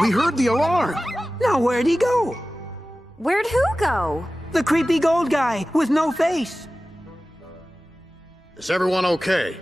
We heard the alarm. Now, where'd he go? Where'd who go? The creepy gold guy with no face. Is everyone okay?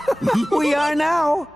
we are now.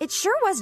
It sure was